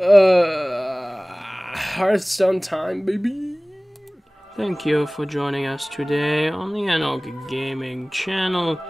Uh, Hearthstone time, baby. Thank you for joining us today on the Anarchy Gaming channel.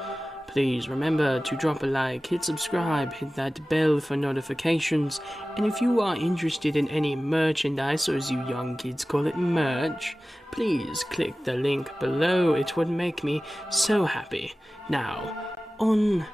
Please remember to drop a like, hit subscribe, hit that bell for notifications, and if you are interested in any merchandise, or as you young kids call it, merch, please click the link below. It would make me so happy. Now, on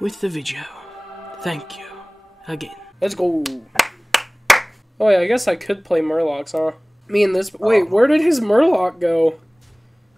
with the video. Thank you again. Let's go. Oh yeah, I guess I could play Murlocs, huh? Me and this. Wait, oh. where did his Murloc go?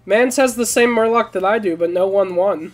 Man says the same Murloc that I do, but no one won.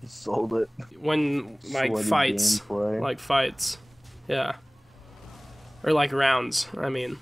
He sold it. When like Sweaty fights, gameplay. like fights, yeah, or like rounds. I mean,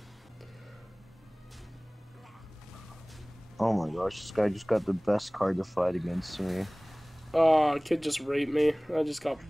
Oh my gosh, this guy just got the best card to fight against me. oh, kid just raped me. I just got.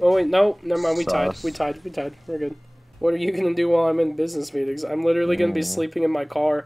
Oh wait, no, never mind. We tied. We tied. We tied. We're good. What are you gonna do while I'm in business meetings? I'm literally gonna be Mm. sleeping in my car.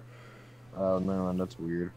Oh no, that's weird.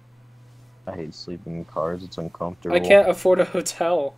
I hate sleeping in cars, it's uncomfortable. I can't afford a hotel.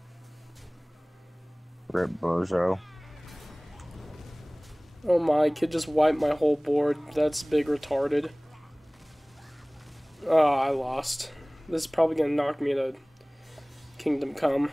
Rip Bojo. Oh my, kid just wiped my whole board. That's big retarded. Oh, I lost. This is probably gonna knock me to Kingdom Come.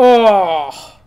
Oh!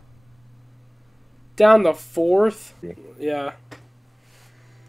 Down the fourth? Yeah.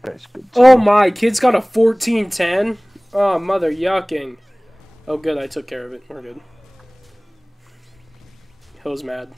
That's good Oh my, kid's got a 1410? Oh, mother yucking. Oh good, I took care of it. We're good. Hill's mad.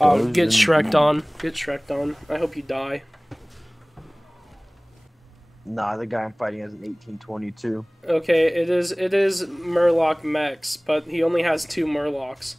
Oh, get Shreked on. Get Shreked on. I hope you die. Nah, the guy I'm fighting has an 1822. Okay, it is it is Murloc Mex, but he only has two Murlocs.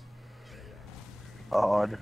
Odd.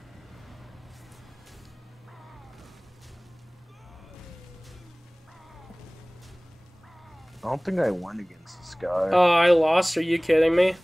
I don't think I won against this guy. Oh, I lost. Are you kidding me?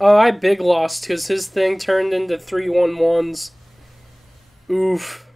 Oh, I big lost because his thing turned into three one ones. Oof.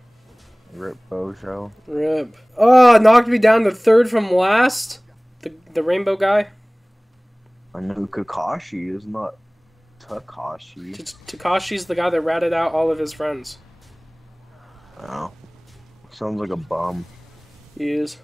Rip Bojo. Rip. Oh, knocked me down to third from last. The the rainbow guy. I know Kakashi is not Tekashi. Tekashi's the guy that ratted out all of his friends. Oh. Sounds like a bum. He is.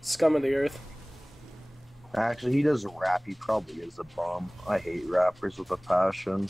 Scum of the earth. Actually, he does rap. He probably is a bum. I hate rappers with a passion.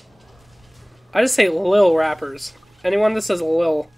I just hate Lil rappers. Anyone that says Lil.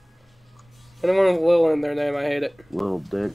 Anyone with Lil in their name, I hate it. Little dick.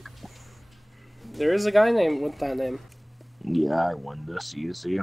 There is a guy named with that name. Yeah, I won this easy.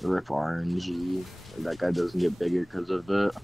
Rip RNG. That guy doesn't get bigger because of it.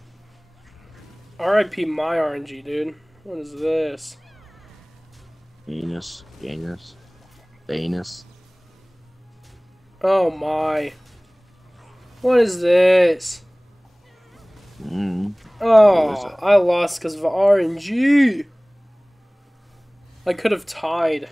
R.I.P. my RNG, dude. What is this? Anus. Anus. Anus. Oh my. What is this? Mm. Oh, I lost because of RNG. I could have tied.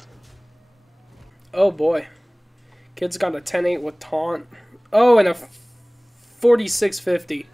Oh boy. Kid's got a 10-8 with taunt. Oh, and a 4650.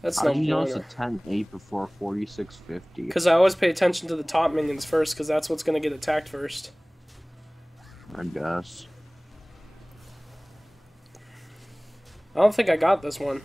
That's How no do you know it's a 10 8 before 4650? Because I always pay attention to the top minions first, because that's what's going to get attacked first. I guess. I don't think I got this one.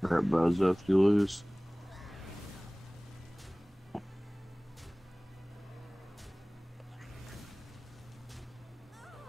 Rip Bozo if you lose.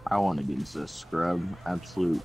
I won against this scrub. Absolute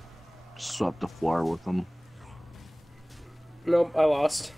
swept the floor with him. Nope, I lost.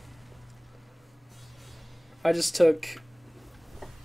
I just took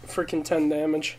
freaking 10 damage.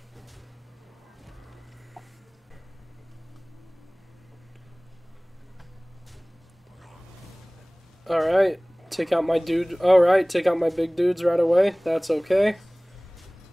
Alright, take out my dude. Alright, take out my big dudes right away. That's okay.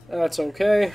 That's okay.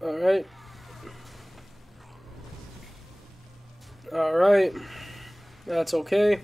Alright. Alright. That's okay.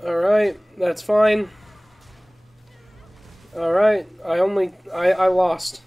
Alright, that's fine. Alright, I only. I, I lost.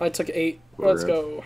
I took eight. Let's go.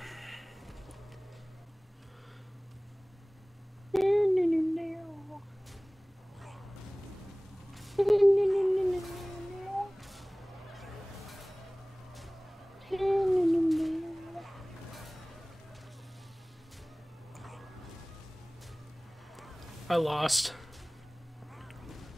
I lost.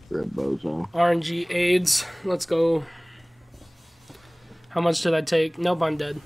Red bozo. RNG AIDS. Let's go. How much did I take? Nope, I'm dead.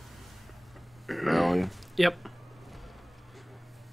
Really? Yep.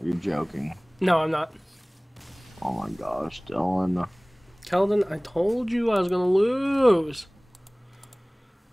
You're joking. No, I'm not. Oh my gosh, Dylan. Keldon, I told you I was gonna lose.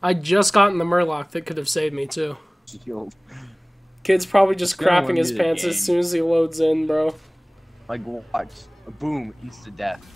I just got in the Murloc that could have saved me too. Yo, Kid's probably just crapping his pants as soon as he loads in, bro. Like watch, boom, he's to death.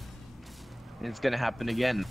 And it's gonna happen again.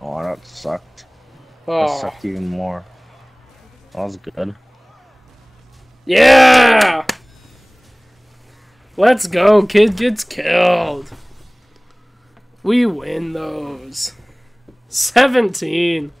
Oh, that sucked. That Oh, sucked even more. That was good. yeah! Let's go. Kid gets killed. We win those. 17.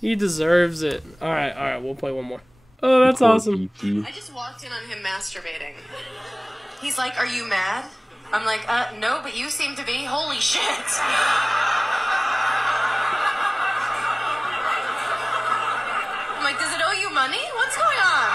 He deserves it. Alright, alright, we'll play one more. Oh, that's Poor awesome. PP. I just walked in on him masturbating. He's like, Are you mad? I'm like, Uh, no, but you seem to be. Holy shit. I'm like, Does it owe you money? What's going on?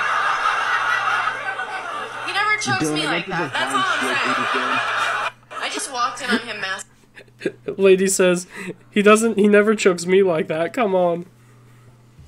He never chokes me like that. That's all I'm saying. I just walked in on him masturbating. Lady says, he doesn't, he never chokes me like that. Come on.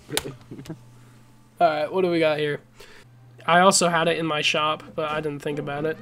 Alright, what do we got here? I also had it in my shop, but I didn't think about it.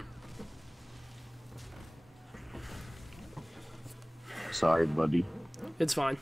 Sorry, buddy. It's fine.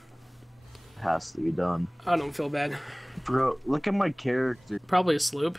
It Has to be done. I don't feel bad. Bro, look at my character. Probably a sloop.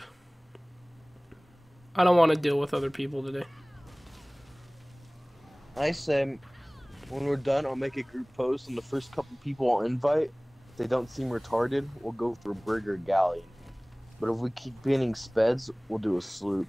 I don't want to deal with other people today. I say, when we're done, I'll make a group post, and the first couple people I'll invite, if they don't seem retarded, we'll go for a brig or galleon. But if we keep banning speds, we'll do a sloop.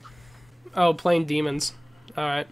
Oh, playing demons. Alright.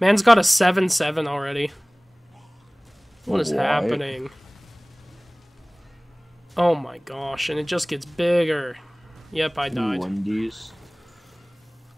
Man's got a 7-7 already. What is happening? Oh my gosh, and it just gets bigger. Yep, I died. Wendy's.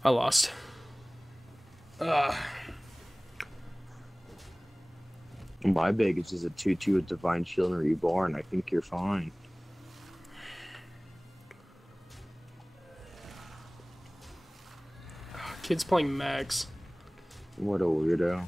I lost. Ugh. My biggest is a 2 2 with Divine Shield and Reborn. I think you're fine. Kids playing Max. What a weirdo.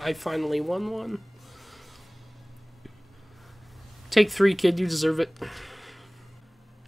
I finally won one. Take three, kid. You deserve it.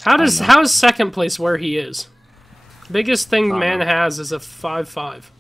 How does how is second place where he is? Biggest thing man has is a five five.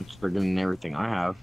It's bigger than everything I have.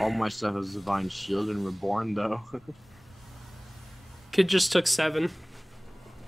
All my stuff is Divine Shield and Reborn, though. Kid just took seven.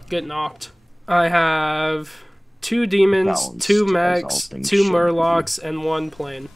Get knocked. I have two demons, Balanced, two mechs, two murlocs, and one plane.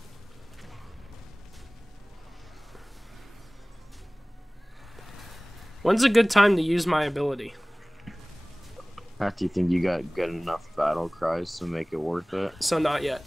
When's a good time to use my ability? After you think you got good enough battle cries to make it worth it. So not yet.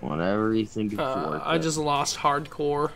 Whenever you think it's Uh, worth I it. just lost hardcore.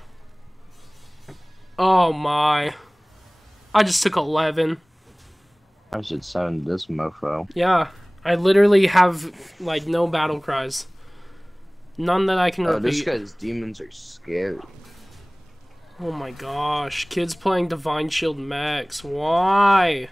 Oh my. I just took 11. I should send this mofo. Yeah. I literally have, like, no battle cries. None that I can Oh, this guy's demons are scary. Oh my gosh. Kids playing Divine Shield Max. Why?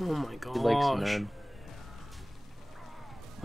Oh my He likes gosh. men.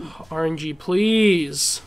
RNG, please.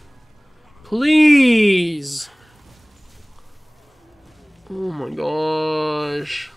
Please. Oh my gosh.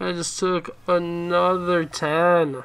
I just took another 10.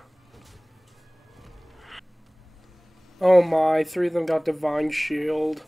Oh my, three of them got Divine Shield.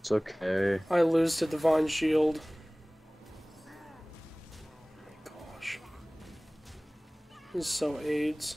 It's okay. I lose to Divine Shield. Oh my gosh. This is so AIDS.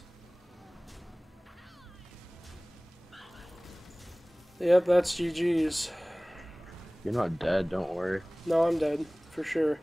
Yep, that's GG's. You're not dead, don't worry. No, I'm dead, for sure.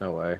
No way.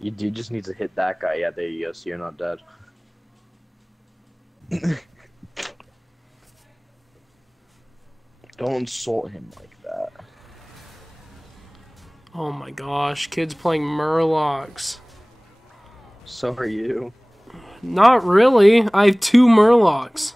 You do just need to hit that guy. Yeah, there you go. So you're not dead. Don't insult him like that. Oh my gosh, kids playing Murlocs. So are you. Not really. I have two Murlocs.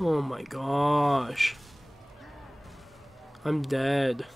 Oh my gosh. I'm dead.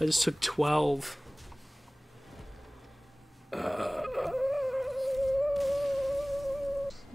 I just took 12.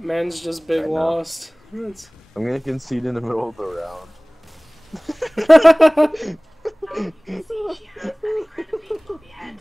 Man's just big I lost. That's- I'm gonna concede in the middle of the round. She has an incredibly floppy head.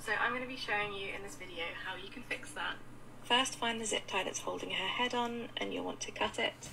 So I'm going to be showing you in this video how you can fix that. First, find the zip tie that's holding her head on, and you'll want to cut it.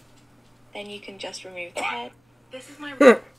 Then you can just remove the head. This is my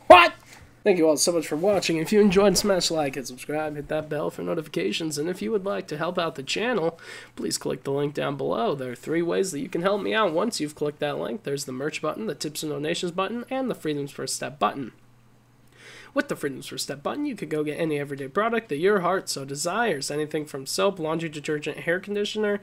What? Thank you all so much for watching. If you enjoyed, smash like and subscribe, hit that bell for notifications, and if you would like to help out the channel, please click the link down below. There are three ways that you can help me out. Once you've clicked that link, there's the merch button, the tips and donations button, and the freedoms first step button. With the Freedoms First Step button, you could go get any everyday product that your heart so desires. Anything from soap, laundry detergent, hair conditioner,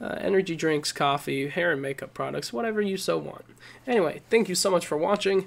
uh, energy drinks, coffee, hair and makeup products, whatever you so want. Anyway, thank you so much for watching,